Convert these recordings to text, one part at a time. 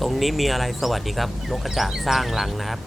ตรงนี้มีอะไรสวัสดีครับ นกกระจาบสร้างรังนะครับ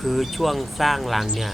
คือช่วงสร้างรังเนี่ย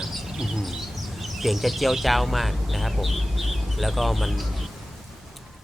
เสียงจะเจียวจ้าวมากนะครับผม แล้วก็มัน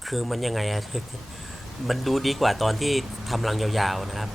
คือมันยังไงอะมันดูดีกว่าตอนที่ทำรังยาวๆนะครับ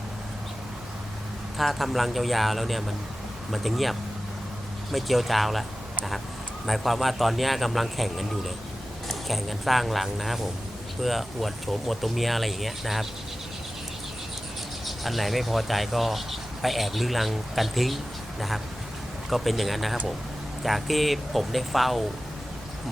ถ้าทำรังยาวๆแล้วเนี่ยมันมันจะเงียบ ไม่เจียวจ้าวละนะครับ หมายความว่าตอนนี้ยกำลังแข่งกันอยู่เลย แข่งกันสร้างรังนะครับผม เพื่ออวดโฉมอวดตัวเมียอะไรอย่างเงี้ยนะครับ อันไหนไม่พอใจก็ไปแอบลือรังกันทิ้งนะครับ ก็เป็นอย่างนั้นนะครับผมจากที่ผมได้เฝ้า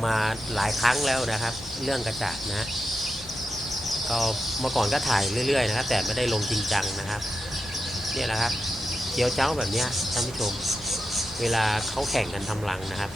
มาหลายครั้งแล้วนะครับ เรื่องกระจาดนะก็เมื่อก่อนก็ถ่ายเรื่อยๆนะครับ แต่ไม่ได้ลงจริงจังนะครับเนี่ยแหละครับเกี๊ยวเจ้าแบบนี้ท่านผู้ชม เวลาเขาแข่งกันทำรังนะครับ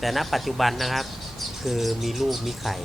แต่ณปัจจุบันนะครับ คือมีลูกมีไข่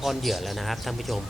ป้อนเหยื่อแล้วนะครับท่านผู้ชม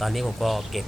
ตอนนี้ผมก็เก็บ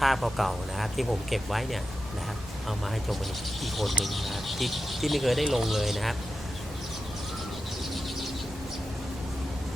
ภาพเก่าๆนะครับ ที่ผมเก็บไว้เนี่ยนะครับ เอามาให้ชมกันอีกคนหนึ่งนะครับที่ที่ไม่เคยได้ลงเลยนะครับ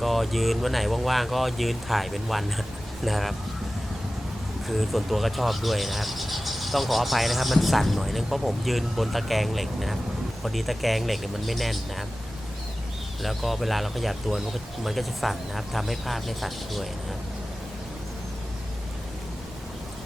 ก็ยืนวันไหนว่างๆก็ยืนถ่ายเป็นวันนะครับ คือส่วนตัวก็ชอบด้วยนะครับ ต้องขออภัยนะครับ มันสั่นหน่อยนึงเพราะผมยืนบนตะแกรงเหล็กนะครับพอดีตะแกรงเหล็กเนี่ยมันไม่แน่นนะครับ แล้วก็เวลาเราขยับตัวมันก็มันก็จะสั่นนะครับทำให้ภาพไม่สั่นด้วยนะครับ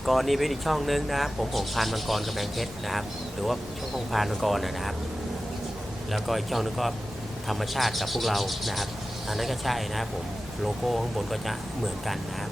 ก็นี่เป็นอีกช่องนึงนะครับ ผมของพานมังกรกำแพงเพชรนะครับ หรือว่าช่องของพานมังกรนะนะครับ แล้วก็อีกช่องนึงก็ธรรมชาติกับพวกเรานะครับอันนั้นก็ใช่นะครับผมโลโก้ข้างบนก็จะเหมือนกันนะครับ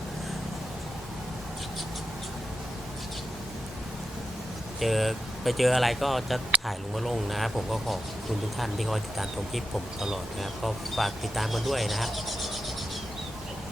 เจอไปเจออะไรก็จะถ่ายลงมาลงนะครับ ผมก็ขอบคุณทุกท่านที่คอยติดตามชมคลิปผมตลอดนะครับ ก็ฝากติดตามกันด้วยนะครับ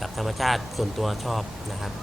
กับธรรมชาติส่วนตัวชอบนะครับ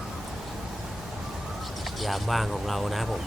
ยามว่างของเรานะครับผม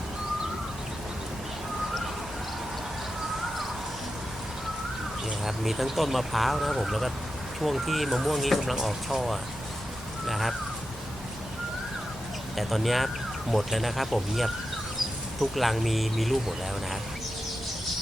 นี่ครับมีทั้งต้นมะพร้าวนะครับผมแล้วก็ช่วงที่มะม่วงนี้กำลังออกช่อนะครับ แต่ตอนนี้หมดแล้วนะครับ ผมเงียบทุกรังมีมีลูกหมดแล้วนะครับ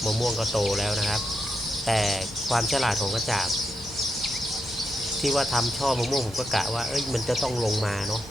มะม่วงก็โตแล้วนะครับ แต่ความฉลาดของกระจาบที่ว่าทำช่อมะม่วงผมก็กะว่าเอ้ยมันจะต้องลงมาเนาะ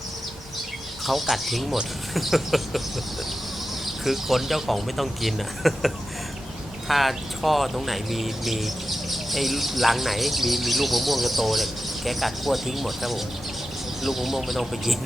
เขากัดทิ้งหมด คือคนเจ้าของไม่ต้องกินอะ ถ้าช่อตรงไหนมีมีไอ้รังไหนมีมีลูกมะม่วงจะโตเนี่ยแกกัดขั้วทิ้งหมดครับผมลูกมะม่วงไม่ต้องไปกิน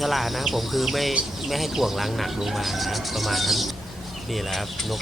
ฉลาดนะผมคือไม่ไม่ให้ถ่วงรังหนักลงมานะครับประมาณนั้นนี่แหละครับนก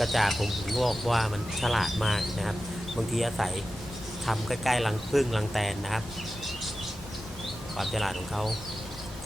กระจาผมถึงบอกว่ามันฉลาดมากนะครับ บางทีอาศัยทำใกล้ๆรังผึ้งรังแตนนะครับ ความฉลาดของเขา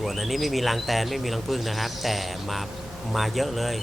ส่วนอันนี้ไม่มีรังแตนไม่มีรังผึ้งนะครับ แต่มามาเยอะเลย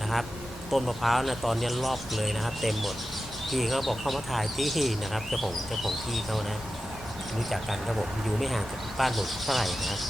นะครับ ต้นมะพร้าวนะตอนนี้รอบเลยนะครับ เต็มหมดพี่เขาบอกเข้ามาถ่ายที่นะครับเจ้าของเจ้าของที่เขานะ รู้จักกันครับผมอยู่ไม่ห่างจากบ้านผมเท่าไหร่นะครับ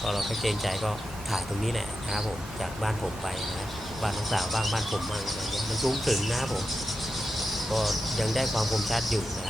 ก็เราก็เกรงใจก็ถ่ายตรงนี้แหละนะครับผมจากบ้านผมไปนะบ้านน้องสาวบ้างบ้านผมบ้างอะไรเงี้ยมันสูงถึงนะครับผม ก็ยังได้ความคมชัดอยู่นะ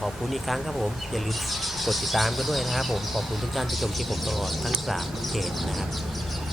ขอบคุณอีกครั้งครับผม อย่าลืมกดติดตามกันด้วยนะครับผม ขอบคุณทุกท่านที่ชมคลิปผมตลอดทั้งสามเขตนะครับ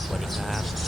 สวัสดีครับ